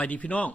ไปดีพี่น้อง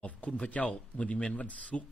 ขอบคุณพระเจ้ามือดีแมนวันศุกร์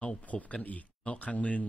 เอาพบกันอีกเนาะครั้งหนึ่ง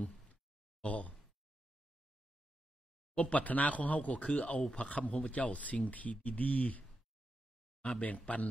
ก็ความปรารถนาของเฮาก็คือ เอาพระคำของพระเจ้าสิ่งที่ดีๆมาแบ่งปัน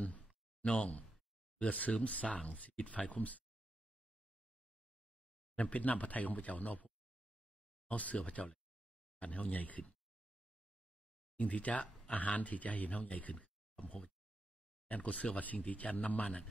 น้อง เพื่อเสริมสร้างชีวิตฝ่ายความนั่นเป็นน้ำพระทัยของพระเจ้านอกเอาเสือพระเจ้าเลยการเฮาใหญ่ขึ้นสิ่งที่จะอาหารที่จะเห็นเฮาใหญ่ขึ้นคำของพระเจ้า แอนก็เชื่อว่าสิ่งที่จะนำมานั้น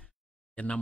จะน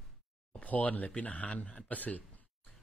ำพรเลยเป็นอาหารอันประเสริฐ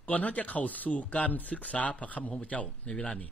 ก่อนเขาจะเข้าสู่การศึกษาพระคำของพระเจ้าในเวลานี้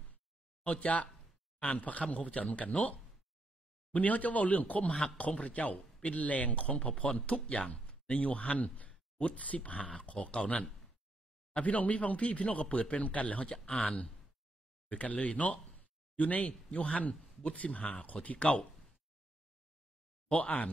เขาจะอ่านพระคำของพระเจ้าเหมือนกันเนาะวันนี้เขาจะเว่าเรื่องคมหักของพระเจ้าเป็นแรงของพระพรทุกอย่างในโยฮันบทสิบหาขอเก่านั่นถ้าพี่น้องมีฟังพี่พี่น้องก็เปิดไปนำกันแล้วเขาจะอ่านด้วยกันเลยเนาะอยู่ในโยฮันบทสิบหาขอที่เก้า พออ่าน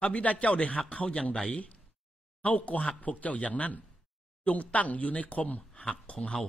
พระบิดาเจ้าได้หักเขาอย่างใดเฮาก็หักพวกเจ้าอย่างนั้น จงตั้งอยู่ในคมหักของเฮา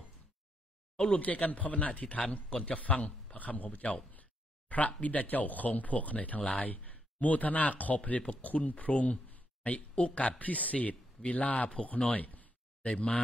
เอารวมใจกันภาวนาธิฐานก่อนจะฟังพระคำของพระเจ้า พระบิดาเจ้าของพวกในทั้งหลาย โมทนาขอพระเดชพระคุณพระองค์ให้โอกาสพิเศษเวลาพวกน้อย ได้มา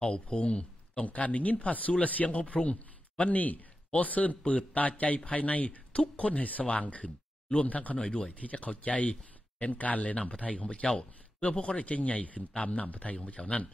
เอาพงต้องการได้ยินพระสุรเสียงของพระองค์วันนี้ขอเชิญเปิดตาใจภายในทุกคนให้สว่างขึ้น รวมทั้งขน่อยด้วย ที่จะเข้าใจแผนการและนำพระทัยของพระเจ้า เพื่อพวกเขาได้ใจใหญ่ขึ้นตามนำพระทัยของพระเจ้านั้น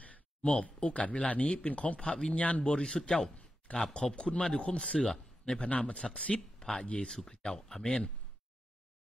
มอบโอกาสเวลานี้เป็นของพระวิญญาณบริสุทธิ์เจ้ากราบขอบคุณมาด้วยความเสื่อในพระนามศักดิ์สิทธิ์พระเยซูคริสต์เจ้าอาเมน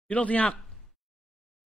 พี่น้องที่รัก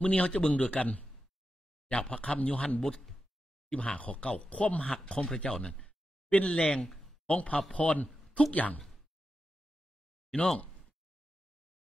มื้อนี้เขาจะเบิ่งด้วยกัน จากพระคำโยฮันบทที่หาข้อเก้าความหักของพระเจ้านั้น เป็นแรงของพระพรทุกอย่าง พี่น้อง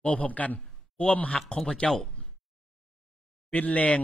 บอกพร้อมกัน ความหักของพระเจ้า เป็นแรง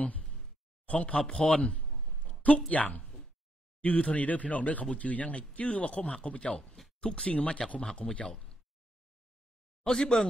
ของพระพรทุกอย่าง จื้อเท่านี้เด้อพี่น้องเด้อขบุจื้อยังให้จื้อว่าความหักของพระเจ้า ทุกสิ่งมาจากความหักของพระเจ้าเอาสิเบิง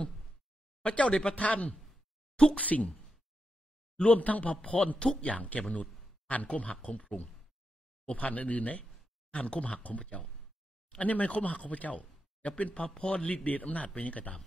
พระเจ้าได้ประทานทุกสิ่ง รวมทั้งพระพรทุกอย่างแก่มนุษย์ผ่านความหักของพระองค์บ่ผ่านอื่นๆไหนผ่านความหักของพระเจ้า อันนี้มันความหักของพระเจ้า จะเป็นพระพรฤทธิเดชอำนาจเป็นยังก็ตาม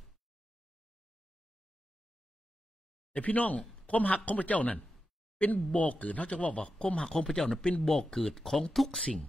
แต่พี่น้องความหักของพระเจ้านั้น เป็นบ่อเกิดเขาจะว่าว่าความหักของพระเจ้านั้นเป็นบ่อเกิดของทุกสิ่ง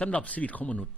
สำหรับชีวิตของมนุษย์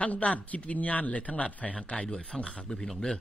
ทั้งด้านจิตวิญญาณและทั้งด้านฝ่ายทางกายด้วยฟังขักด้วยพี่น้องเด้อ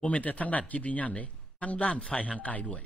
บ่แม่นแต่ทั้งด้านจิตวิญญาณเด้ทั้งด้านฝ่ายทางกายด้วย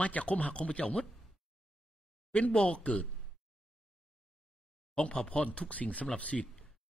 มาจากความหักของพระเจ้ามดเป็นบ่อเกิด ของพระพรทุกสิ่งสำหรับชีวิต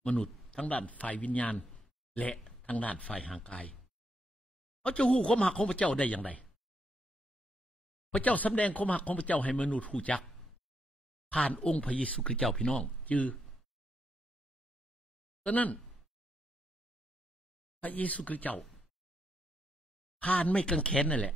มนุษย์ทั้งด้านฝ่ายวิญญาณ และทั้งด้านฝ่ายทางกายเขาจะหู้ความหักของพระเจ้าได้อย่างไร พระเจ้าสำแดงความหักของพระเจ้าให้มนุษย์หู้จัก ผ่านองค์พระเยซูคริสต์เจ้าพี่น้อง จือดังนั้น พระเยซูคริสต์เจ้าผ่านไม่กังแขนนั่นแหละ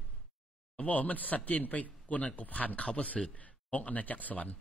ว่ามันสัดเจนไปกว่านั้นก็ผ่านเขาประเสริฐของอาณาจักรสวรรค์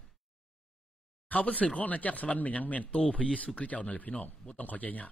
เขาประเสริฐของอาณาจักรสวรรค์เป็นหยังแม่นโตพระเยซูคริสต์เจ้านั่นแหละพี่น้องบ่ต้องเข้าใจยาก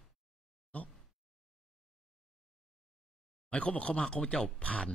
เนาะหมายความว่าเขามาของพระเจ้าผ่าน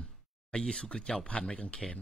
พระเยซูคริสต์เจ้าผ่านไม้กางเขน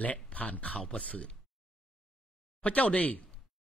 และผ่านเขาประเสริฐพระเจ้าได้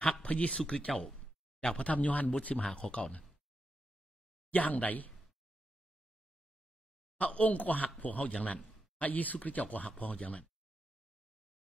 หักพระเยซูคริสต์เจ้า จากพระธรรมโยฮันบทสิบหาข้อเก้านั้นอย่างไรพระองค์ก็หักพวกเขาอย่างนั้น พระเยซูคริสต์เจ้าก็หักพวกเขาอย่างนั้น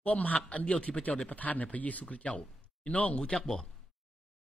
ความหักอันเดียวที่พระเจ้าได้ประทานในพระเยซูคริสต์เจ้าพี่น้องรู้จักบ่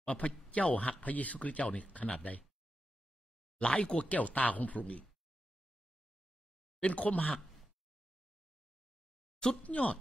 ว่าพระเจ้าหักพระเยซูคริสต์เจ้านี่ขนาดใดหลายกว่าแก้วตาของพระองค์อีกเป็นความหัก สุดยอด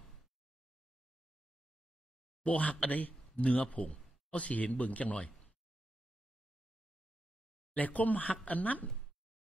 โบหักอะไรเนื้อพงเขาสิเห็นเบิ่งจังหน่อย และความหักอันนั้น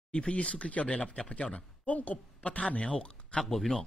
ที่พระเยซูคริสต์เจ้าได้รับจากพระเจ้านะพระองค์ก็ประทานให้เฮาคักบ่พี่น้อง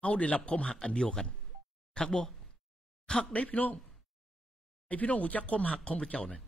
เฮาได้รับความหักอันเดียวกันคักบ่คักได้พี่น้องไอ้พี่น้องรู้จักความหักของพระเจ้านั่น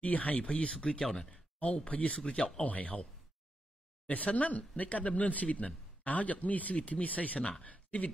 ที่ให้พระเยซูคริสต์เจ้านั่นเอาพระเยซูคริสต์เจ้าเอาให้เฮาแต่ฉะนั้นในการดำเนินชีวิตนั้นถ้าเฮาอยากมีชีวิตที่มีชัยชนะ ชีวิต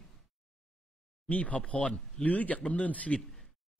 มีพระพร หรืออยากดำเนินชีวิต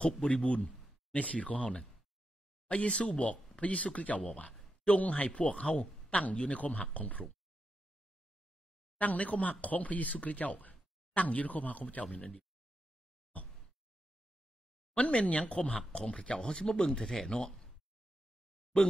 ครบบริบูรณ์ในชีวิตของเฮานั้น พระเยซูบอก พระเยซูคริสต์เจ้าบอกว่า จงให้พวกเฮาตั้งอยู่ในความหักของพระองค์ตั้งในความหักของพระเยซูคริสต์เจ้า ตั้งอยู่ในความหักของพระเจ้าเป็นอันเดียวมันเป็นหยังความหักของพระเจ้าเขาสิมาเบิ่งแท้ๆเนาะเบิ่ง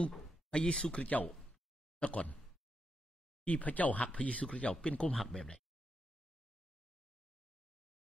พระเยซูคริสต์เจ้าซะก่อน ที่พระเจ้าหักพระเยซูคริสต์เจ้าเป็นความหักแบบไหน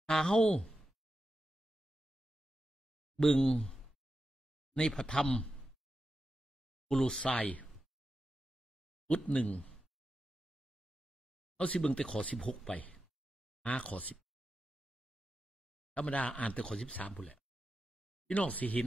เฮาบิ่งในพระธรรมปุลุไซบุตรหนึ่งเอาสิบิ่งแต่ขอสิบหกไปหาขอสิบธรรมดาอ่านแต่ขอสิบสามพุ่นแหละพี่น้องสิเห็น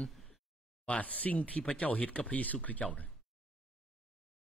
ว่าสิ่งที่พระเจ้าเฮ็ดกับพระเยซูคริสต์เจ้านะ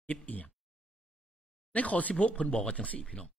เฮ็ดอีหยังในขอสิบหกเพิ่นบอกว่าจังสี่พี่น้อง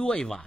ด้วยว่า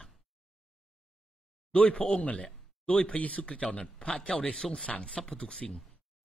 โดยพระองค์นั่นแหละ โดยพระเยซูคริสต์เจ้านั้น พระเจ้าได้ทรงสร้างสรรพทุกสิ่ง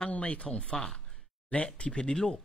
ทั้งในท้องฟ้า และที่แผ่นดินโลก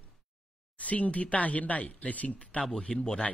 สิ่งที่ตาเห็นได้ และสิ่งที่ตาบ่เห็นบ่ได้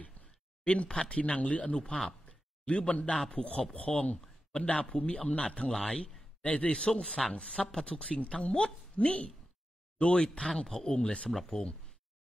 เป็นพระที่นั่งหรืออนุภาพ หรือบรรดาผู้ครอบครอง บรรดาผู้มีอำนาจทั้งหลาย ได้ได้ทรงสั่งสรรพทุกสิ่งทั้งหมดนี่ โดยทางพระองค์และสำหรับพระองค์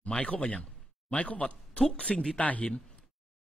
หมายความว่าอย่างหมายความว่าทุกสิ่งที่ตาเห็น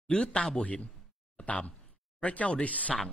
หรือตาบ่เห็นก็ตาม พระเจ้าได้สั่ง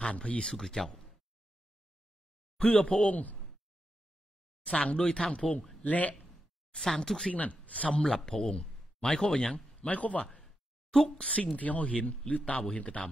ผ่านพระเยซูคริสต์เจ้า เพื่อพระองค์สั่งโดยทางพระองค์และสั่งทุกสิ่งนั้นสำหรับพระองค์ หมายความว่าอย่างหมายความว่าทุกสิ่งที่เราเห็นหรือตาบ่เห็นก็ตาม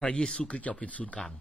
พระเยซูคริสต์เจ้าเป็นศูนย์กลาง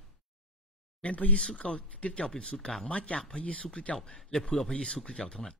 เป็นพระเยซูคริสต์เจ้าเป็นศูนย์กลาง มาจากพระเยซูคริสต์เจ้า และเพื่อพระเยซูคริสต์เจ้าทั้งนั้น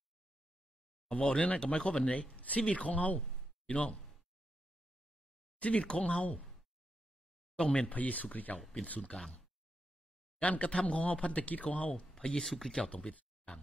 บอกนั้นนั่นก็หมายความว่าไหนชีวิตของเฮาพี่น้องชีวิตของเฮา ต้องเป็นพระเยซูคริสต์เจ้าเป็นศูนย์กลาง การกระทำของเฮาพันธกิจของเฮาพระเยซูคริสต์เจ้าต้องเป็นศูนย์กลาง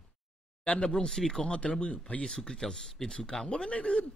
การดำรงชีวิตของเฮาแต่ละมือพระเยซูคริสต์เจ้าเป็นศูนย์กลางบ่แม่นอื่น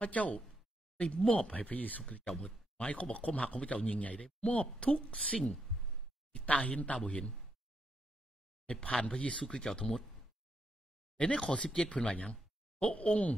พระเจ้าได้มอบให้พระเยซูคริสต์เจ้าหมดหมายความว่าความหักของพระเจ้ายิ่งใหญ่ได้ มอบทุกสิ่งที่ตาเห็นตาบ่เห็นให้ผ่านพระเยซูคริสต์เจ้าทั้งหมดแต่ในข้อ17เพิ่นว่าหยังพระองค์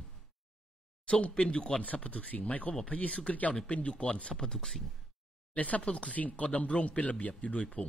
ทรงเป็นอยู่ก่อนสรรพทุกสิ่งหมายความว่าพระเยซูคริสต์เจ้าเนี่ยเป็นอยู่ก่อนสรรพทุกสิ่ง และสรรพทุกสิ่งก็ดำรงเป็นระเบียบอยู่โดยพง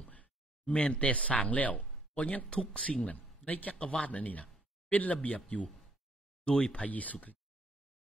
แม้นแต่สร้างแล้วก็ยังทุกสิ่งนั้นในจักรวาลนั่นนี่นะเป็นระเบียบอยู่โดยพระเยซูคริสต์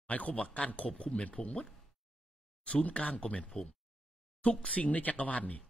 หมายความว่าการควบคุมเป็นพงหมดศูนย์กลางก็เป็นพงทุกสิ่งในจักรวาลนี่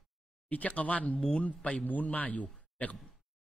ที่จักรวาลหมุนไปหมุนมาอยู่ แต่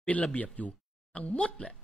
เป็นระเบียบอยู่ ทั้งหมดแหละ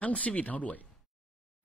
ทั้งชีวิตเฮาด้วย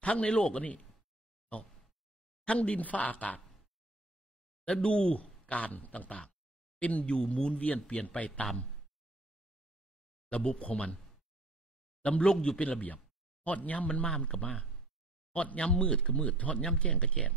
ทั้งในโลกอันนี้ ทั้งดินฟ้าอากาศ และดูการต่างๆ เป็นอยู่มุนเวียนเปลี่ยนไปตาม ระบบของมันดำรงอยู่เป็นระเบียบฮอดย้ำมันมามันก็มาฮอดย้ำมืดก็มืดฮอดย้ำแจ้งก็แจ้ง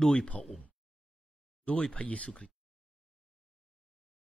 โดยพระองค์ โดยพระเยซูคริสต์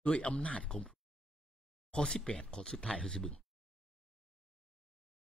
โดยอำนาจของข้อสิบแปดข้อสุดท้ายเขาสิบึง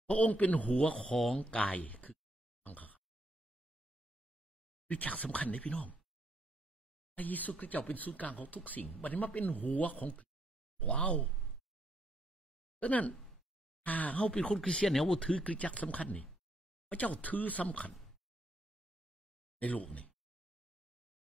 พระองค์เป็นหัวของกายคือ วิจักสำคัญเลยพี่น้องพระเยซูคริสต์เจ้าเป็นศูนย์กลางของทุกสิ่งบัดนี้มาเป็นหัวของว้าวดังนั้นถ้าเฮาเป็นคนคริสเตียนเนี่ยว่าถือกริจักสำคัญนี่พระเจ้าถือสำคัญ ในโลกนี้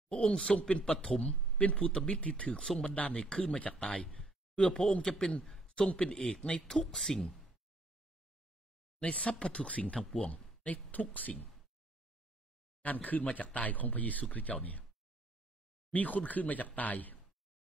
พระองค์ทรงเป็นปฐมเป็นภูตมิตรที่ถือทรงบรรดาในขึ้นมาจากตาย เพื่อพระองค์จะเป็นทรงเป็นเอกในทุกสิ่ง ในทรัพย์ทุกสิ่งทั้งปวง ในทุกสิ่ง การขึ้นมาจากตายของพระเยซูคริสต์เจ้าเนี่ย มีคนขึ้นมาจากตาย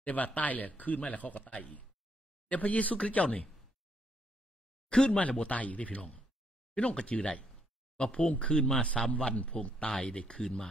แต่ว่าตายเลยขึ้นมาแล้วเขาก็ตายอีก แต่พระเยซูคริสต์เจ้านี่ขึ้นมาแล้วบ่ตายอีกได้พี่น้อง พี่น้องก็จือได้ว่าพงคืนมาสามวันพงตายได้คืนมา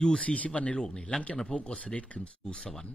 อยู่สี่สิบวันในโลกนี่หลังจากนั้นพงก็เสด็จขึ้นสู่สวรรค์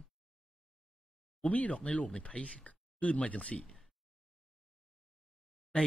ผมมีดอกในโลกในไผขึ้นมาจังสี่ ได้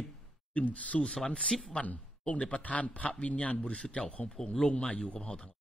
ขึ้นสู่สวรรค์สิบวัน พงได้ประทานพระวิญญาณบริสุทธิ์เจ้าของพงลงมาอยู่กับเฮาทั้ง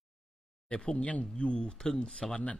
แต่พงยังอยู่ถึงสวรรค์นั้น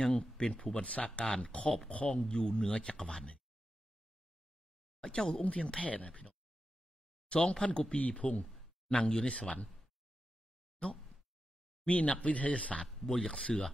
ยังเป็นผู้บัญชาการครอบครองอยู่เหนือจักรวาลนี่พระเจ้าองค์เทียงแท้นะพี่น้องสองพันกว่าปีพงนั่งอยู่ในสวรรค์เนาะมีนักวิทยาศาสตร์บอยากเสือ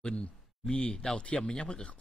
เป็นมีดาวเทียมมีหยังเพิ่นก็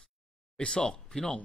ไปซอกพี่น้อง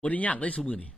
บ่ได้ยากได้ซุมื้อนี่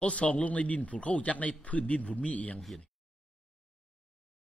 เขาส่องลงในดินผุนเขาจักในพื้นดินผุนมีอียงเฮียนี่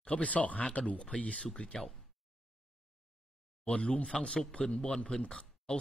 เขาไปซอกหากระดูกพระเยซูคริสต์เจ้าบอนลุมฝังศพเพิ่นบอนเพิ่นเขา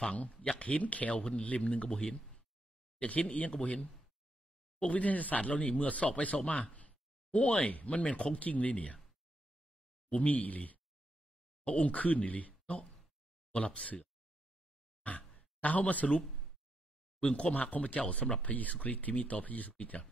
ฝัง อยากเห็นแขวเพิ่นเล่มหนึ่งก็บ่เห็น อยากเห็นอียงก็บ่เห็น พวกวิทยาศาสตร์เรานี่เมื่อสอกไปสอกมาห้วย มันเป็นของจริงเลยเนี่ยบ่มีอีหลีพระองค์ขึ้นอีหลีเนาะบ่รับเสืออะถ้าเฮามาสรุป เบิ่งความรักของพระเจ้าสำหรับพระเยซูคริสต์ที่มีต่อพระเยซูคริสต์เจ้า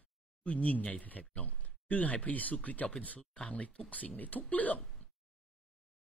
คือยิ่งใหญ่แท้ๆพี่น้อง คือให้พระเยซูคริสต์เจ้าเป็นศูนย์กลางในทุกสิ่งในทุกเรื่อง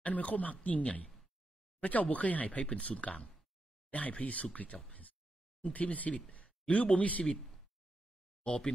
อันเป็นความรักยิ่งใหญ่ พระเจ้าบ่เคยให้ไผเป็นศูนย์กลางแต่ให้พระเยซูคริสต์เจ้าเป็นที่มีชีวิต หรือบ่มีชีวิตก็เป็น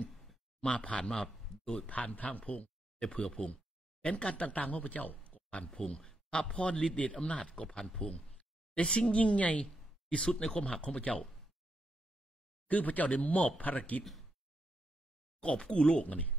มาผ่านมาโดยผ่านทางพงแต่เผื่อพงแผนการต่างๆของพระเจ้าก็ผ่านพงพระพรฤทธิ์เดชอำนาจก็ผ่านพงแต่สิ่งยิ่งใหญ่ที่สุดในความหักของพระเจ้า คือพระเจ้าได้มอบภารกิจ กอบกู้โลกนี่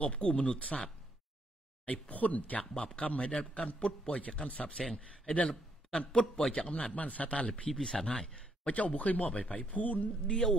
กอบกู้มนุษยชาติให้พ้นจากบาปกรรมให้ได้การปลดปล่อยจากการสาปแช่งให้ได้การปลดปล่อยจากอำนาจมารซาตานและผีปีศาจให้พระเจ้าบ่เคยมอบให้ไผผู้เดียว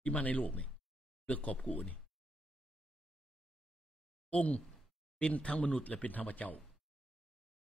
ที่มาในโลกนี่เพื่อกอบกู้นี่ องค์เป็นทั้งมนุษย์และเป็นทั้งพระเจ้า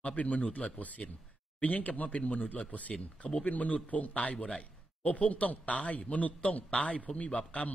มาเป็นมนุษย์ร้อยเปอร์เซ็นต์เป็นยังกับมาเป็นมนุษย์ร้อยเปอร์เซ็นต์ขบอกเป็นมนุษย์พงตายบ่ได้ เพราะพงต้องตาย มนุษย์ต้องตายเพราะมีบาปกรรม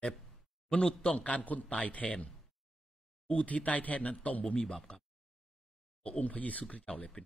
แต่มนุษย์ต้องการคนตายแทนผู้ที่ตายแทนนั้นต้องบ่มีบาปกรรมพระองค์พระเยซูคริสต์เจ้าเลยเป็น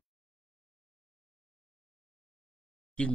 จึง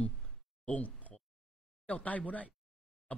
องค์เจ้าตายบ่ได้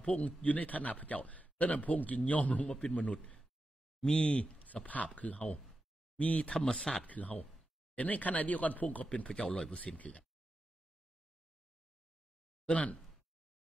พงอยู่ในฐานะพระเจ้าดังนั้นพงจึงยอมลงมาเป็นมนุษย์ มีสภาพคือเฮามีธรรมชาติคือเฮาแต่ในขณะเดียวกันพงก็เป็นพระเจ้าร้อยเปอร์เซ็นต์คือกัน ดังนั้น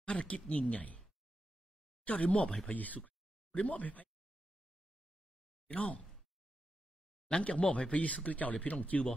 ภารกิจยิ่งใหญ่ เจ้าได้มอบให้พระเยซูได้มอบให้พระพี่น้อง หลังจากมอบให้พระเยซูคริสต์เจ้าเลยพี่น้องจื้อบ่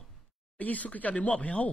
พระเยซูคริสต์เจ้าได้มอบให้เฮา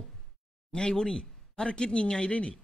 ไงบ่นี่ภารกิจยิ่งใหญ่ได้นี่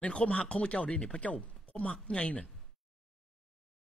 เป็นความหักของพระเจ้าได้นี่พระเจ้าความหักไงน่ะ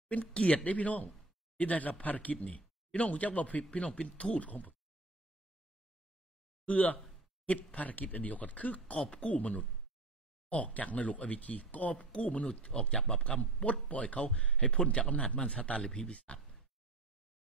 เป็นเกียรติได้พี่น้อง ที่ได้รับภารกิจนี่พี่น้องจักว่าพี่น้องเป็นทูตของเพื่อเฮ็ดภารกิจอันเดียวกันคือกอบกู้มนุษย์ ออกจากนรกอวิชีกอบกู้มนุษย์ออกจากบาปกรรมปลดปล่อยเขาให้พ้นจากอำนาจมารซาตานและผีปีศาจ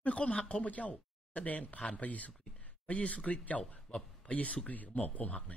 เป็นความหักของพระเจ้า แสดงผ่านพระเยซูคริสต์พระเยซูคริสต์เจ้าว่าพระเยซูคริสต์มอบความหักไหน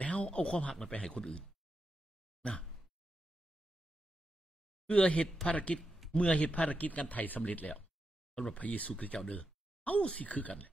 แล้วเอาความหักนั้นไปให้คนอื่นนะเพื่อเหตุภารกิจเมื่อเหตุภารกิจการไถ่สำเร็จแล้วสำหรับพระเยซูคริสต์เจ้าเด้อเอาสิคือกันเลย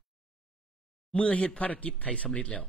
เมื่อเหตุภารกิจไถ่สำเร็จแล้ว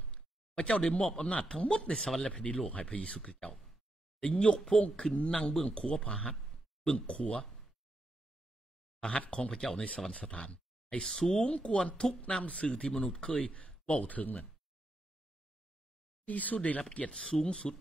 ระเจ้าได้มอบอำนาจทั้งหมดในสวรรค์และแผ่นดินโลกให้พระเยซูคริสต์เจ้าได้ยกพงขึ้นนั่งเบื้องขัวพระหัตถ์เบื้องขัวพระหัตถ์ของพระเจ้าในสวรรคสถานให้สูงกว่าทุกนามสื่อที่มนุษย์เคยเว้าถึงนั่นพระเยซูได้รับเกียรติสูงสุด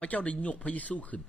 พระเจ้าได้ยกพระเยซูขึ้น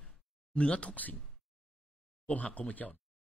เหนือทุกสิ่งความหักของพระเจ้า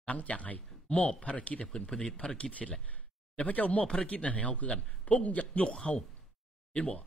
หลังจากให้มอบภารกิจให้เพิ่นเพิ่นเฮ็ดภารกิจเสร็จแล้วแต่พระเจ้ามอบภารกิจนั้นให้เฮาคือกันพงอยากยกเฮา เห็นบ่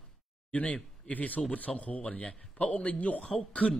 อยู่ในอเฟโซบท2โคกันใหญ่พระองค์ได้ยกเฮาขึ้น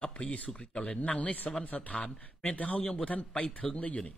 กับพระเยซูคริสต์เจ้าเลยนั่งในสวรรคสถาน แม้แต่เฮายังบ่ทันไปถึงได้อยู่นี่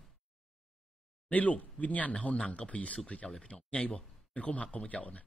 ในโลกวิญญาณเฮานั่งกับพระเยซูคริสต์เจ้าเลยพี่น้องใหญ่บ่เป็นความหักของพระเจ้านะ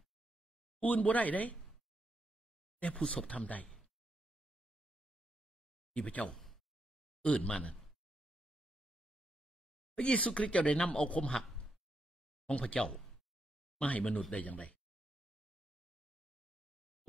อื่นบ่ได้เด้แต่ผู้ศพทำได้ที่พระเจ้าเอื่นมานั้นพระเยซูคริสต์เจ้าได้นำเอาความหักของพระเจ้ามาให้มนุษย์ได้อย่างไร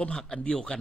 ความหักอันเดียวกัน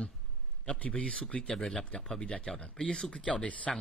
กับที่พระเยซูคริสต์จะได้รับจากพระบิดาเจ้านั้น พระเยซูคริสต์เจ้าได้สั่ง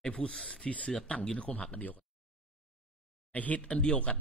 ให้ผู้ที่เสือตั้งอยู่ในความหักอันเดียวกันให้เฮ็ดอันเดียวกัน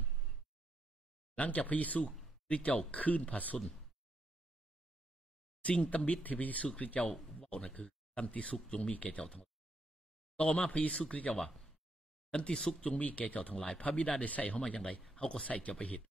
หลังจากพระเยซูคริสต์เจ้าคืนพระชนสิ่งตำบิดที่พระเยซูคริสต์เจ้าว้านั่นคือสันติสุขจงมีแก่เจ้าทั้งหลายต่อมาพระเยซูคริสต์เจ้าว่าสันติสุขจงมีแก่เจ้าทั้งหลาย พระบิดาได้ใส่เฮามาอย่างไรเฮาก็ใส่เจ้าไปเฮ็ด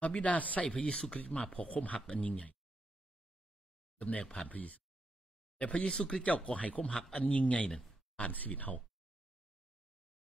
พระบิดาใส่พระเยซูคริสต์มาพอคมหักอันยิ่งใหญ่ ดำเนินผ่านพระเยซูแต่พระเยซูคริสต์เจ้าก็ให้ความหักอันยิ่งใหญ่นั่นผ่านชีวิตเฮา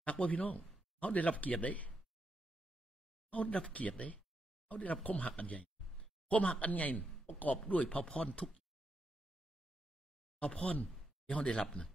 หักว่าพี่น้องเฮาได้รับเกียรติได้เฮาได้รับเกียรติได้เฮาได้รับความหักอันใหญ่ความหักอันใหญ่ประกอบด้วยพระพรทุกพระพรที่เราได้รับนะ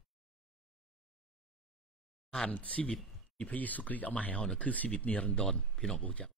ผ่านชีวิตที่พระเยซูคริสต์เอามาให้เรานะคือชีวิตนิรันดรพี่น้องรู้จัก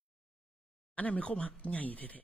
อันนั้นเป็นความหักใหญ่แท้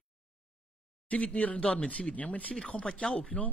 ชีวิตนิรันดรเป็นชีวิตอย่างเป็นชีวิตของพระเจ้าพี่น้อง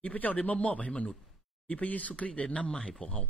ที่พระเจ้าได้มามอบให้มนุษย์ ที่พระเยซูคริสต์ได้นำมาให้พวกเรา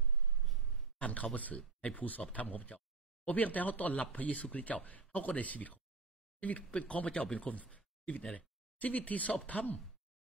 ท่านเขาประเสริฐให้ผู้สอบธรรมของพระเจ้าพอเพียงแต่เขาต้อนรับพระเยซูคริสต์เจ้าเขาก็ได้ชีวิตของชีวิตเป็นของพระเจ้าเป็นคนชีวิตอะไรชีวิตที่สอบธรรม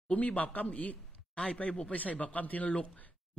ผมมีบาปกรรมอีกตายไปบุไปใส่บาปกรรมที่นรก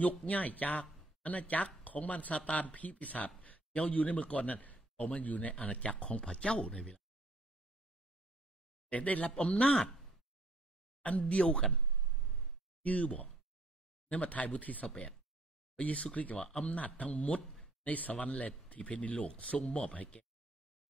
ยกง่ายจากอาณาจักรของมันซาตานผีปีศาจเราอยู่ในเมื่อก่อนนั้นเอามาอยู่ในอาณาจักรของพระเจ้าในเวลา แต่ได้รับอำนาจ อันเดียวกันชื่อบอกในมาทายบุตรที่สแปดพระเยซูคริสต์ว่าอำนาจทั้งหมดในสวรรค์และที่เป็นในโลกทรงมอบให้แก่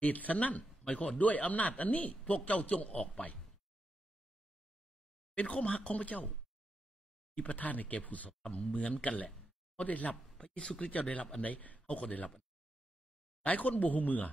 เหตุฉะนั้นหมายความด้วยอำนาจอันนี้ พวกเจ้าจงออกไป เป็นข้อมหักของพระเจ้า ที่ประทานให้แก่ผู้สอบธรรมเหมือนกันแหละเขาได้รับพระเยซูคริสต์เจ้าได้รับอันไหนเขาก็ได้รับหลายคนบูฮูเมือ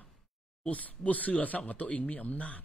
บูเสือทราบว่าตัวเองมีอำนาจ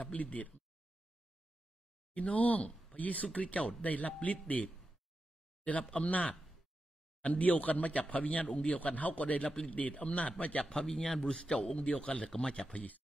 รับฤทธิ์เดชพี่น้อง พระเยซูคริสต์เจ้าได้รับฤทธิ์เดชได้รับอำนาจ อันเดียวกันมาจากพระวิญญาณองค์เดียวกันเขาก็ได้รับฤทธิ์เดชอำนาจมาจากพระวิญญาณบริสุทธิ์เจ้าองค์เดียวกันแล้วก็มาจากพระเยซู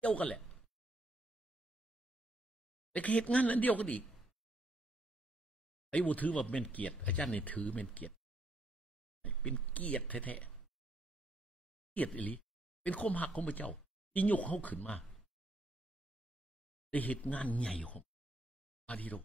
เดียวกันแหละแต่เหตุงานอันเดียวกันอีกไอ้บูถือว่าเป็นเกียรติอาจารย์นี่ถือเป็นเกียรติเป็นเกียรติแท้ๆเกียรติอีหลีเป็นคมหักของพระเจ้าที่ยกเขาขึ้นมา ได้เหตุงานใหญ่ของพระธิโร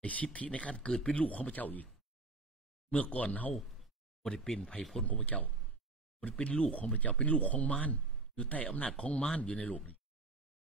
ไอ้สิทธิในการเกิดเป็นลูกของพระเจ้าอีก เมื่อก่อนเขาบริเป็นไผ่พ้นของพระเจ้าบริเป็นลูกของพระเจ้า เป็นลูกของมารอยู่ใต้อำนาจของมารอยู่ในโลกนี้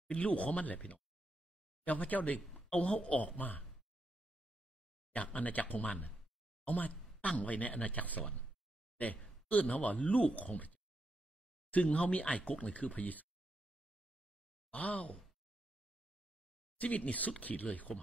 เป็นลูกของมันแหละพี่น้องแต่พระเจ้าได้เอาเขาออกมา จากอาณาจักรของมันเอามาตั้งไว้ในอาณาจักรสวรรค์แต่เอื้อนเขาว่าลูกของพระเจ้าซึ่งเขามีไอ้กกนี่คือพระเยซู ว้าวชีวิตนี่สุดขีดเลยคม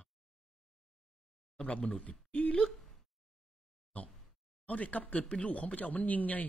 สำหรับมนุษย์นี่ปีลึกเนาะเขาได้กลับเกิดเป็นลูกของพระเจ้ามันยิ่งใหญ่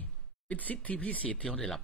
เป็นสิทธิพิเศษที่เขาได้รับ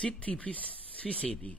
สิทธิพิเศษอีก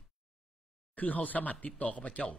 คือเขาสามารถติดต่อกับพระเจ้า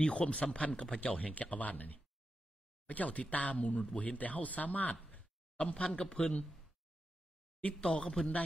มีความสัมพันธ์กับพระเจ้าแห่งจักรวาลนั่นนี่ พระเจ้าที่ตามนุษย์บ่เห็นแต่เขาสามารถสัมพันธ์กับเพิ่นติดต่อกับเพิ่นได้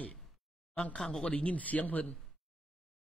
บางครั้งเขาก็ได้ยินเสียงเพิ่น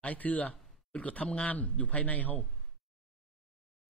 หลายเทือเพิ่นก็ทำงานอยู่ภายในเขา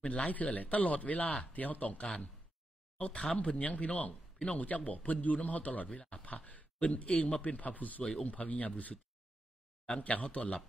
เป็นหลายเทือแหละ ตลอดเวลาที่เขาต้องการเขาถามเพิ่นยังพี่น้อง พี่น้องหูจักบอกเพิ่นอยู่น้ำเขาตลอดเวลาพระเพิ่นเองมาเป็นพระผู้สวยองค์พระวิญญาณบริสุทธิ์หลังจากเขาต้อนรับ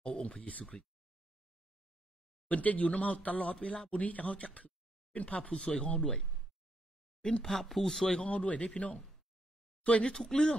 เอาองค์พระเยซูคริสต์เพิ่นจะอยู่น้ำเขาตลอดเวลาบุนี้จะเขาจักถือเป็นพระผู้สวยของเขาด้วย เป็นพระผู้สวยของเขาด้วยได้พี่น้องสวยในทุกเรื่อง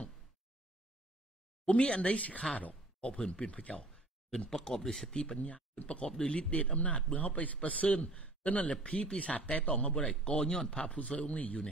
ผมมีอันใดสิค่าดอกเพราะเพิ่นเป็นพระเจ้าเพิ่นประกอบด้วยสติปัญญาเพิ่นประกอบด้วยฤทธิ์เดชอำนาจเมื่อเขาไปประเสริญก็นั่นแหละผีปีศาจแต่ต้องเขาบ่ได้กอย้อนพระผู้สวยองค์นี้อยู่ใน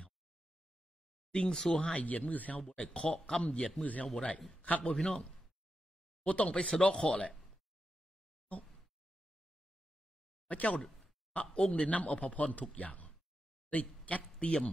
สิ่งสัวหายเหยียดมือเซลบ่ได้เคาะกำเหยียดมือเซลบ่ได้คักบ่พี่น้องบ่ต้องไปสะดอกเคาะแหละพระเจ้าพระองค์ได้นำอาพระพรทุกอย่าง ได้จัดเตรียม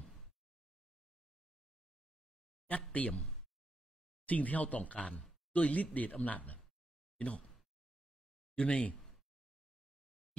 จัดเตรียม สิ่งที่เราต้องการด้วยฤทธิเดชอำนาจนะพี่น้องอยู่ใน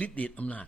ฤทธิเดชอำนาจ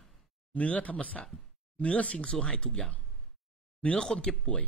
เหนือธรรมศาสตร์เหนือสิ่งสูญหายทุกอย่างเหนือความเจ็บป่วย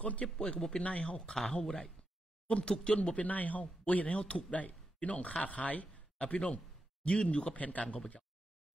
ความเจ็บป่วยก็บ่เป็นนายเฮาขาเฮาบ่ได้ความทุกข์จนบ่เป็นนายเฮาบ่เห็นให้เฮาทุกข์ได้ พี่น้องค้าขายแต่พี่น้องยืนอยู่กับแผนการของพระเจ้า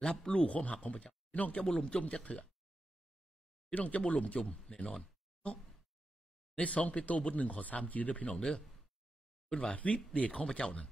รับรู้ความหักของพระเจ้า พี่น้องจะบ่ลมจมจักเถื่อพี่น้องจะบ่ลมจมแน่นอนในสองเปโตรบทหนึ่งขอสามจือเด้อพี่น้องเด้อ เป็นว่าฤทธิเดชของพระเจ้านั้น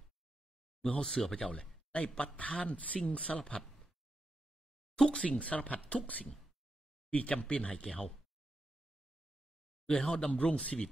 เมื่อเขาเสือพระเจ้าเลยได้ประทานสิ่งสารพัดทุกสิ่งสารพัดทุกสิ่ง ที่จำเป็นให้แก่เขาเพื่อเขาดำรงชีวิต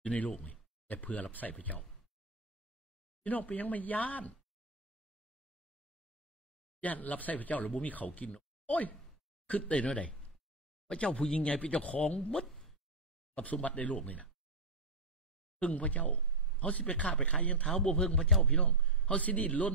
อยู่ในโลกนี้แต่เพื่อรับใส่พระเจ้าพี่น้องไปยังไม่ย่านย่านรับใส่พระเจ้าหรือบุมีเขากิน โอ้ยคืดได้เนาใดพระเจ้าผู้ยิ่งใหญ่เป็นเจ้าของมดกับสมบัติในโลกนี่นะพึ่งพระเจ้า เขาสิไปฆ่าไปขายยังเท้าบัวเพิ่งพระเจ้าพี่น้องเขาสิดิ้นล้น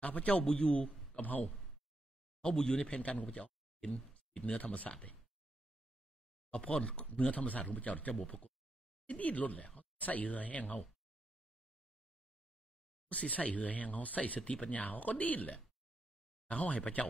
ถ้าพระเจ้าบุยูกับเฮาเขาบุยูในแผนการของพระเจ้าเห็นติดเนื้อธรรมศาสตร์เลยเอาพ่อเนื้อธรรมศาสตร์ของพระเจ้าจะบวกปรากฏสิดิ้นล้นแหละใส่เหือแห้งเฮาเขาสิใส่เหือแห้งเฮาใส่สติปัญญาเฮาก็ดิ้นแหละถ้าเฮาให้พระเจ้า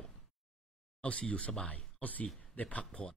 เอาสิอยู่สบายเอาสิได้พักผ่อน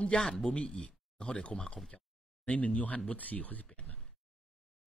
มย่านบ่มีอีกเฮาได้ความหักความเจ้าในหนึ่งโยฮันบท4ข้อ18นั้น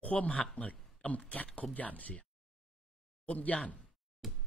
ความหักน่ะกำจัดความย่านเสียความย่าน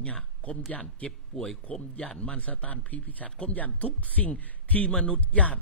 ยากความย่านเจ็บป่วยความย่านมันสตานผีพิชาตความย่านทุกสิ่งที่มนุษย์ย่าน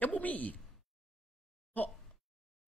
จะบ่มีอีก เพราะ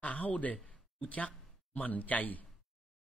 ถ้าเฮาได้รู้จักมั่นใจ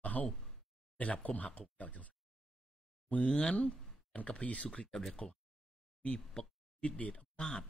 ว่าเฮาได้รับความหักของเจ้าจังเหมือนกันกับพระเยซูคริสต์เจ้าได้ก็มีปกฤทธิ์เดชอำนาจ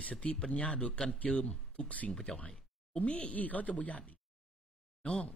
ด้วยสติปัญญาโดยการเจิมทุกสิ่งพระเจ้าให้บ่มีอีกเขาจะบ่ย่านอีกน้อง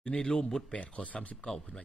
อยู่ในโลมบท8ข้อ39เพิ่นว่า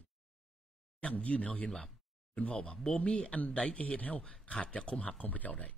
ยั่งยืนเฮาเห็นว่าเพิ่นว้าว่าบ่มีอันใดจะเฮ็ดให้เฮาขาดจากคมหักของพระเจ้าได้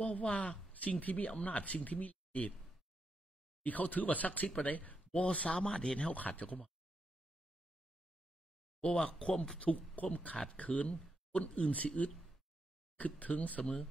ว่าว่าสิ่งที่มีอำนาจสิ่งที่มีเดชที่เขาถือว่าศักดิ์สิทธิ์ปานใดบ่สามารถเฮ็ดให้เฮาขาดจากความหักเพราะว่าความทุกข์ความขาดเขินคนอื่นสิอึดคิดถึงเสมอ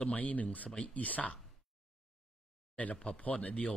สมัยหนึ่ง สมัยอีซากได้รับพระพรอันเดียว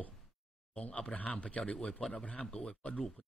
ของอับราฮัมพระเจ้าได้อวยพรอับราฮัมก็อวยพรลูกเพิ่น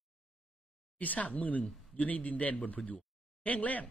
อีซากมือหนึ่งอยู่ในดินแดนบนพื้นอยู่แห้งแล้ง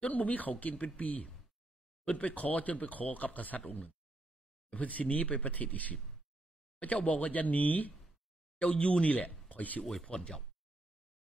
จนบ่มีเขากินเป็นปีเพิ่นไปขอจนไปขอกับกษัตริย์องค์หนึ่งเพิ่นสินีไปประเทศอียิปต์พระเจ้าบอกว่าอย่าหนีเจ้าอยู่นี่แหละคอยสิอวยพรเจ้า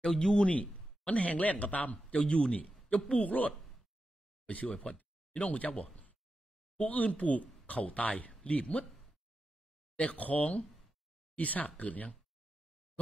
เจ้าอยู่นี่ มันแห้งแล้งก็ตาม เจ้าอยู่นี่ เจ้าปลูกโลดไปสิอวยพรพี่น้องรู้จักบ่ ผู้อื่นปลูกเขาตายรีบมด แต่ของอีซากเกิดยัง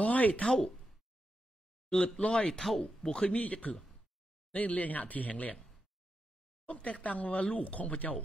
ร้อยเท่า เกิดร้อยเท่าบ่เคยมีจะเถื่อในเรียนหะที่แห่งแรงต้องแตกต่างว่าลูกของพระเจ้า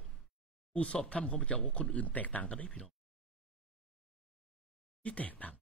ผู้สอบธรรมของพระเจ้ากับคนอื่นแตกต่างกันได้พี่น้องที่แตกต่าง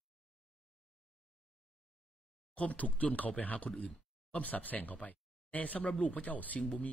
ความถูกจนเขาไปหาคนอื่นความสับแสงเขาไป แต่สำหรับลูกพระเจ้าสิ่งบ่มี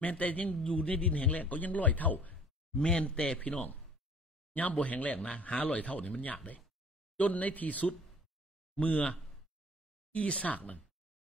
แม้แต่ยังอยู่ในดินแห่งแรงก็ยังร้อยเท่า แม้แต่พี่น้องยามบแห่งแรงนะหาร้อยเท่านี่มันยากได้จนในที่สุด เมื่ออีสากนั้น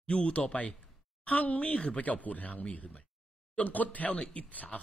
อยู่ต่อไปหังมีขึ้นพระเจ้าพูดให้หังมีขึ้นไปจนคนแถวในอิจฉา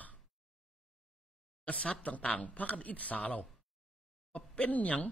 กษัตริย์ต่าง ๆพระกันอิจฉาเราว่าเป็นหยัง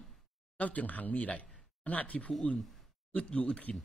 เราจึงหังมีได้ขณะที่ผู้อื่น อึดอยู่อึดกิน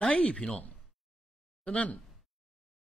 ได้พี่น้องฉะนั้น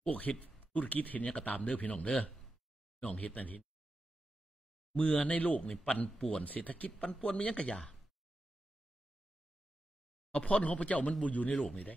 พวกเฮ็ดธุรกิจเห็นยังก็ตามเด้อพี่น้องเด้อ น้องเฮ็ดนั่นเห็นเมื่อในโลกนี่ปั่นป่วนเศรษฐกิจปั่นป่วนมันยังกะยาพระพรของพระเจ้ามันบ่อยู่ในโลกนี้ได้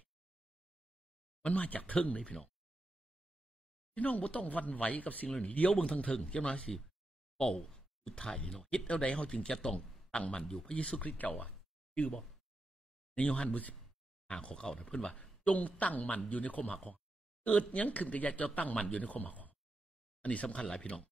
มันมาจากเทิงเลยพี่น้อง พี่น้องบ่ต้องวันไหวกับสิ่งเหล่านี้เลี้ยวเบิ่งทางเทิงเจ้าน้อยสิเป่าสุดท้ายนี่เนาะเฮ็ดเอาใดเฮาจึงจะต้องตั้งมั่นอยู่พระเยซูคริสต์เจ้าอะชื่อบ่ในโยฮันบท15ข้อ9นะเพิ่นว่า จงตั้งมั่นอยู่ในความหักของเกิดยังขึ้นก็อย่าจะตั้งมั่นอยู่ในความหักของ อันนี้สำคัญหลายพี่น้อง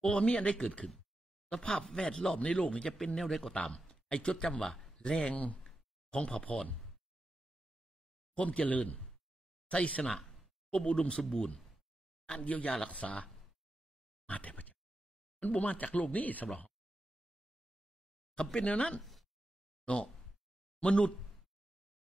โอ้มีอันได้เกิดขึ้น สภาพแวดล้อมในโลกนี้จะเป็นแนวใดก็ตาม ไอ้จดจำว่า แรงของพระพรความเจริญไสสนะความอุดมสมบูรณ์การเยียวยารักษา มาแต่พระเจ้ามันบ่มาจากโลกนี้สำหรับคำเป็นแนวนั้นเนาะมนุษย์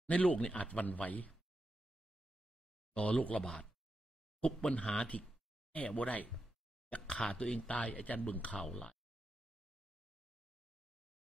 ในโลกนี้อาจวันไหวต่อโรคระบาดทุกปัญหาที่ แก้บ่ได้จะขาดตัวเองตาย อาจารย์เบิ่งข่าวหลาย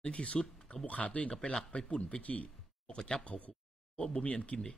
ในที่สุดเขาบุขาตัวเองก็ไปหลักไปปุ่นไปจี้เขาก็จับเขาคุกเพราะบ่มีอันกินเด้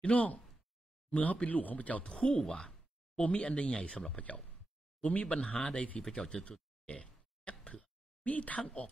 พี่น้องเมื่อเขาเป็นลูกของพระเจ้าทู่ว่าบ่มีอันใดใหญ่สำหรับพระเจ้าบ่มีปัญหาใดที่พระเจ้าจะจุดแก่ยักเถื่อมีทางออก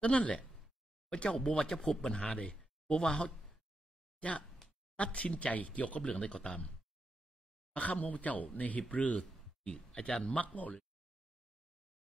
ก็นั่นแหละ พระเจ้าบ่ว่าจะพบปัญหาใดบ่ว่าเขาจะตัดสินใจเกี่ยวกับเรื่องใดก็ตาม พระคำของพระเจ้าในฮีบรูที่อาจารย์มักเมาเลย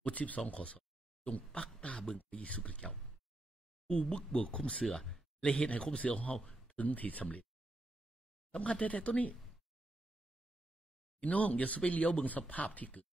บทสิบสองข้อสองจงปักตาเบิ่งพระเยซูคริสต์เจ้า ผู้บึกเบิกคุ้มเสือ และเห็นให้คุ้มเสือของเขาถึงที่สำเร็จสำคัญแต่ตัวนี้พี่น้องอย่าสุไปเลี้ยวเบิ่งสภาพที่เกิด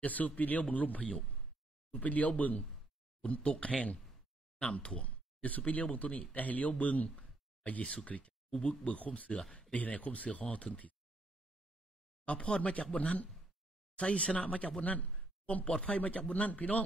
อย่าสุไปเลี้ยวเบิ่งลุ่มพายุสุไปเลี้ยวเบิ่งฝนตกแห้งน้ำท่วมอย่าสุไปเลี้ยวเบิ่งตัวนี้ แต่ให้เลี้ยวเบิ่งพระเยซูคริสต์ผู้บึกเบิกคุ้มเสือและเห็นให้คุ้มเสือของเขาถึงที่ พระพรมาจากบนนั้นไสสนะมาจากบนนั้นความปลอดภัยมาจากบนนั้น พี่น้อง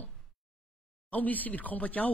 เอามีชีวิตของพระเจ้า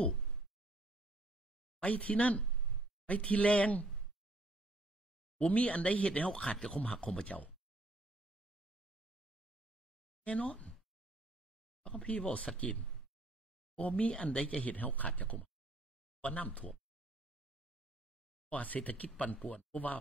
ไปที่นั่น ไปที่แรงบ่มีอันใดเฮ็ดให้เฮาขาดจากความหักของพระเจ้าแน่นอนพระคัมภีร์บอกสกินบ่มีอันใดจะเฮ็ดให้เฮาขาดจากความหักว่าน้ำท่วมว่าเศรษฐกิจปั่นป่วนเพราะว่า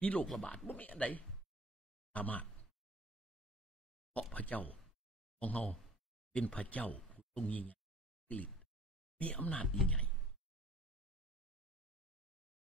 มีโรคระบาดบ่มีอันใดามารถ เพราะพระเจ้าของเฮาเป็นพระเจ้าผู้ทรงยิ่งใหญ่ฤทธิ์มีอำนาจยิ่งใหญ่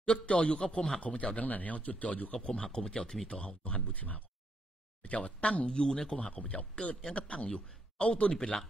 จดจ่ออยู่กับความหักของพระเจ้าดังนั้นเฮาจดจ่ออยู่กับความหักของพระเจ้าที่มีต่อเฮาโยฮันบทที่5พระเจ้าว่าตั้งอยู่ในความหักของพระเจ้าเกิดยังก็ตั้งอยู่ เอาตัวนี้เป็นหลัก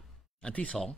อันที่สอง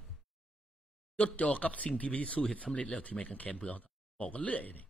จดจ่อกับสิ่งที่พระเยซูเฮ็ดสำเร็จแล้วที่ไม่กังแขนเพื่อเฮาบอกกันเรื่อยนี่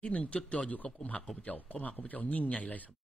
ที่หนึ่งจดจ่ออยู่กับความหักของพระเจ้าความหักของพระเจ้ายิ่งใหญ่ไรสำ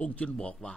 องค์จุนบอกว่า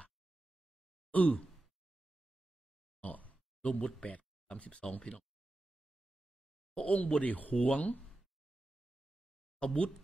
เอออ๋อลมบทแปดสามสิบสองพี่น้องพระองค์บริหวงพระบุตร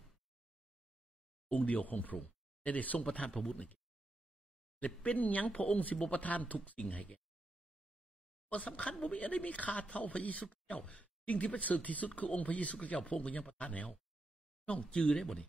องค์เดียวของพระองค์ได้ได้ทรงประทานพระบุตรให้แก่เลยเป็นยังพระองค์สิบประทานทุกสิ่งให้แก่ว่าสำคัญบ่มีอะไรมีค่าเท่าพระเยซูคริสต์เจ้าสิ่งที่ประเสริฐที่สุดคือองค์พระเยซูคริสต์เจ้าพระองค์ก็ยังประทานแล้วต้องจือได้บ่นี่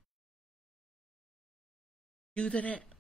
จือแท้ๆ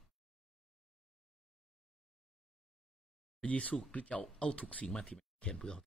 พระเยซูคริสต์เจ้าเอาทุกสิ่งมาที่แม่แขนเพื่อเรา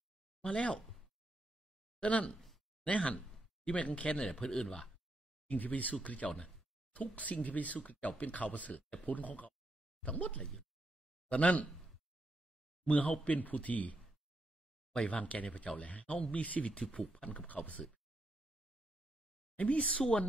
มาแล้วดังนั้นในหันที่แม่กังแขนเนี่นแหละเพิ่อนอื่นว่าสิ่งที่พระเยซูคริสต์เจ้านะทุกสิ่งที่พระเยซูคริสต์เจ้าเป็นข่าวประเสริฐแต่ผลของเขาทั้งหมดเลยอยู่ดังนั้นเมื่อเขาเป็นผู้ที่ไว้วางใจในพระเจ้าแล้วเขามีชีวิตที่ผูกพันกับเขาวประเสริฐให้มีส่วน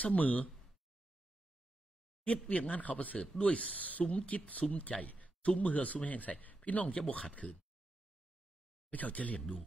เสมอเฮ็ดเวียกงานเขาวประเสริฐด้วยสุมจิตสุมใจ สุมเหือสุมแห่งใส่ พี่น้องจะบกขัดขืนพระเจ้าจะเลี้ยงดู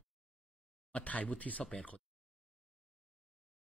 มาถ่ายบุตรที่สแปดคน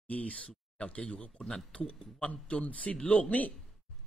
เยซูเจ้าจะอยู่กับคนนั้นทุกวันจนสิ้นโลกนี้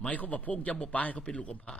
หมายเขาว่าพงจะบปาให้เขาเป็นลูกกำพร้า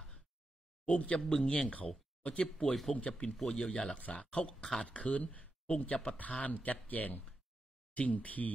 พงจะบึงแย่งเขาเขาเจ็บป่วยพงจะปินป่วยเยียวยารักษา เขาขาดเคินพงจะประทานจัดแจงสิ่งที่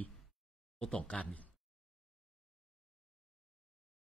เขาต้องการ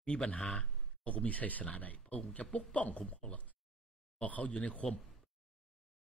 มีปัญหา เขาก็มีชัยชนะได้พระองค์จะปกป้องคุ้มครองรักษาพราะเขาอยู่ในความ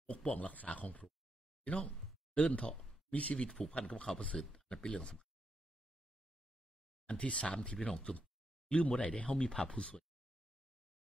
ปกป้องรักษาของพระองค์พี่น้องเดินเถาะมีชีวิตผูกพันกับเขาประเสริฐนั่นเป็นเรื่องสำคัญอันที่สามที่พี่น้องจงลืมบ่ได้ได้เฮามีภาพผู้สวย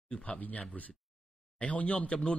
คือพระวิญญาณบริสุทธิ์ให้เฮาย่อมจำนวน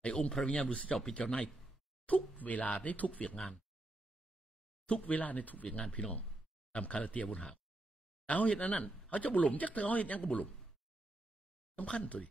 ให้องค์พระวิญญาณบริสุทธิ์เจ้าเป็นเจ้านายทุกเวลาในทุกเวียกงาน ทุกเวลาในทุกเวียกงานพี่น้องตามคาราเตียบุญหา เฮาเห็นอันนั้นเขาจะบุหลุมจักเธอเฮาเห็นยังก็บุหลุมสำคัญตัวนี้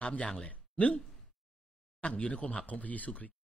สามอย่างแหละหนึ่งตั้งอยู่ในความหักของพระเยซูคริสต์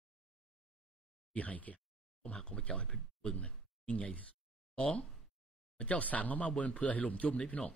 ที่ให้แก่ความหักของพระเจ้าให้เป็นเบิ่งนั้นยิ่งใหญ่ที่สุดสองพระเจ้าสั่งเขามาบนเพื่อให้ลมจุ่มได้พี่น้อง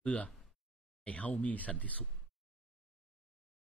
เพื่อให้เฮามีสันติสุข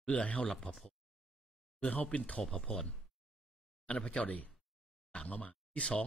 เพื่อให้เฮารับพระพรเพื่อเฮาเป็นทอพระพรอันนั้นพระเจ้าได้สั่งเขามาที่สอง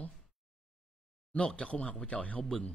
นอกจากคมหักของพระเจ้าให้เฮาบิ่ง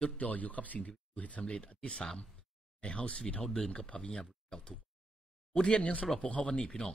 ยดจ่ออยู่กับสิ่งที่เฮ็ดสำเร็จอันที่สามให้เฮาชีวิตเฮาเดินกับพระวิญญาณพระเจ้าทุกอุเทนยังสำหรับพวกเฮาวันนี้พี่น้อง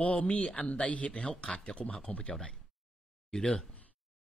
บ่มีอันใดเฮ็ดให้เฮาขาดจากคมหักของพระเจ้าได้อยู่เด้อ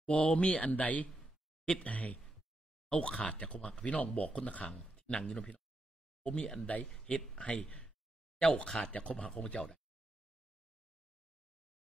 บ่มีอันใดเฮ็ดให้เอาขาดจากคมหักพี่น้องบอกคนตะขังที่นั่งอยู่นพี่น้องบ่มีอันใดเฮ็ดให้เจ้าขาดจากคมหักของพระเจ้าได้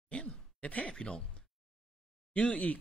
แม่แท้พี่น้องยื้ออีก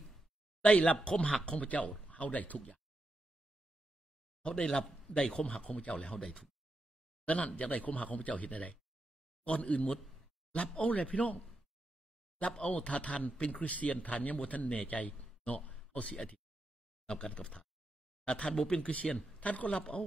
ได้รับคมหักของพระเจ้าเฮาได้ทุกอย่างเขาได้รับได้คมหักของพระเจ้าแล้วเฮาได้ทุกดังนั้นอยากได้คมหักของพระเจ้าเฮ็ดได้ก่อนอื่นหมด รับเอาเลยพี่น้อง รับเอาถ้าท่านเป็นคริสเตียนท่านยังบ่ทันแน่ใจ เนาะเอาสิอธิษฐานกันกับท่านถ้าท่านบ่เป็นคริสเตียน ท่านก็รับเอา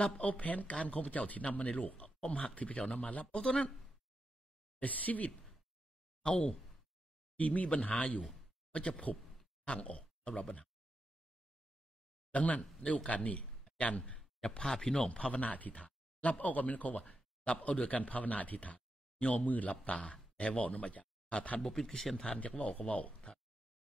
รับเอาแผนการของพระเจ้าที่นำมาในโลกคมหักที่พระเจ้านำมารับเอาตัวนั้นแต่ชีวิตเอาที่มีปัญหาอยู่ ก็จะพบ ทางออกสำหรับปัญหา ดังนั้นในโอกาสนี้อาจารย์จะพาพี่น้องภาวนาอธิษฐาน รับเอาก็เป็นเขาว่า รับเอาโดยการภาวนาอธิษฐานย่อมือรับตาแต่ว้านำมาจากถ้าท่านบ่เป็นคริสเตียนท่านจักว้าก็ว้า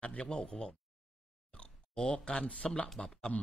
ท่านจักว้าก็ว้าขอการสำระบาปกรรม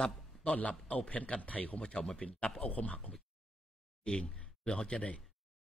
รับต้อนรับเอาแผนการไทยของพระเจ้ามาเป็นรับเอาความหักของพระเจ้าเองเพื่อเขาจะได้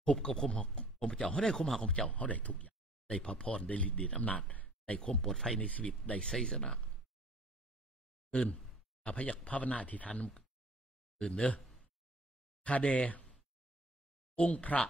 พบกับความหักของพระเจ้าเขาได้ความหักของพระเจ้าเขาได้ทุกอย่างได้พระพรได้ฤทธิ์เดชอำนาจ ได้ความปลอดภัยในชีวิตได้ไสยสนะตื่นอาพยักภาวนาที่ทานตื่นเด้อคาเด องค์พระ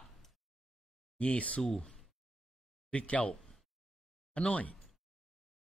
เยซูคริเจ้าพระน้อย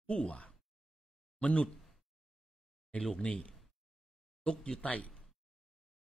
ผู้ว่ามนุษย์ในโลกนี้ตกอยู่ใต้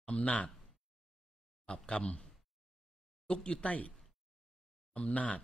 อำนาจบาปกรรมตกอยู่ใต้อำนาจ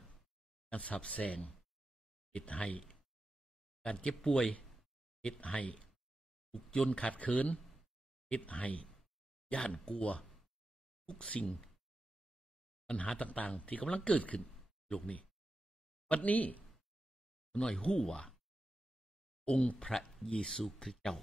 การสับแสง เหตุให้ การเจ็บป่วยเหตุให้ทุกยนขาดเขินเหตุให้ย่านกลัว ทุกสิ่ง ปัญหาต่างๆ ที่กำลังเกิดขึ้นโลกนี้วันนี้หน่อยหู้ว่า องค์พระเยซูคริสต์เจ้า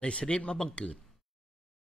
ได้เสด็จมาบังเกิด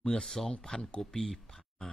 เมื่อสองพันกว่าปีผ่านมา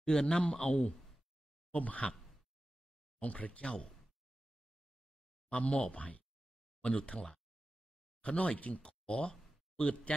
เพื่อนำเอาความหักของพระเจ้า มามอบให้ มนุษย์ทั้งหลายขน้อยจึงขอเปิดใจ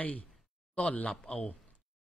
ต้อนรับเอา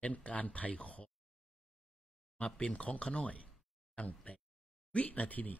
เป็นการไถ่ขอ มาเป็นของขน้อย ตั้งแต่วินาทีนี้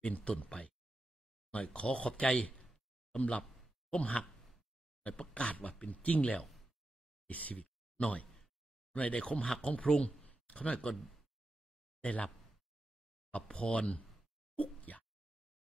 เป็นต้นไป หน่อยขอขอบใจสำหรับก้มหักหน่อยประกาศว่าเป็นจริงแล้วในชีวิตหน่อยหน่อยได้คมหักของพระองค์เขาหน่อยก็ได้รับประพรทุกอย่าง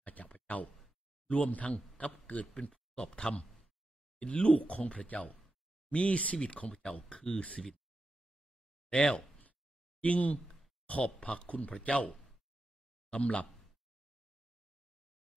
มาจากพระเจ้า รวมทั้งกับเกิดเป็นผู้ตอบธรรม เป็นลูกของพระเจ้า มีชีวิตของพระเจ้าคือชีวิต แล้วจึงขอบพระคุณพระเจ้าสำหรับ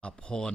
อภร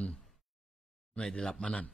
ในได้รับมานั้น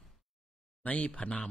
ในพระนาม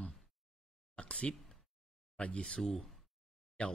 ศักดิ์สิทธิ์พระเยซูเจ้า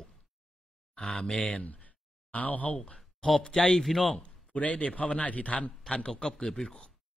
อาเมน เอาเฮาขอบใจพี่น้อง ผู้ใดได้ภาวนาที่ท่านท่านก็ก็เกิดเป็น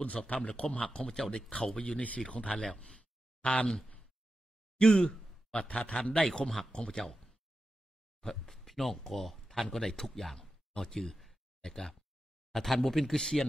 คุณสอบธรรมและความหักของพระเจ้าได้เข้าไปอยู่ในชีวิตของท่านแล้วท่านยื้อว่าถ้าท่านได้ความหักของพระเจ้าพี่น้องก็ท่านก็ได้ทุกอย่างนอจือแต่ก็ถ้าท่านบ่เป็นคริสเตียน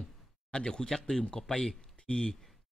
ท่านจะคุจักตื่มก็ไปที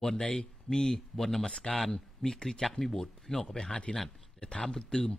บนใดมีบนนมัสการ มีคริจักมีโบสถ์พี่น้องก็ไปหาที่นั่นแต่ถามเพิ่นตื่ม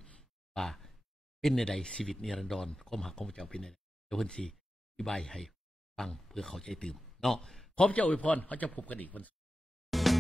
ว่าเป็นในใดชีวิตนิรันดรความหักของพระเจ้าเป็นในใดเดี๋ยวเพิ่นสิอธิบายให้ฟังเพื่อเข้าใจตื่มเนาะ ผมจะอวยพรเขาจะพบกันอีกวัน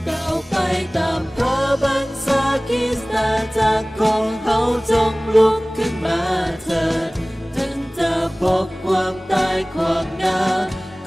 ก้าวไปตามพระบัญชาคิสตาจากของเขาจงลุกขึ้นมาเถิดถึงจะพบความตายความหนา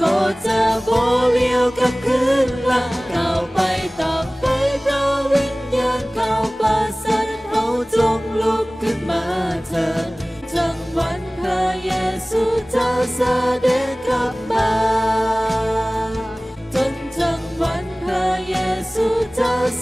ก็จะโบเลียวกับคืนหลังก้าวไปตามไปพระวิญญาณก้าปาสันเขาจงลุกขึ้นมาเถิดจังวันพระเยซูจะเสด็จ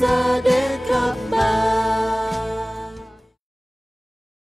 The. day.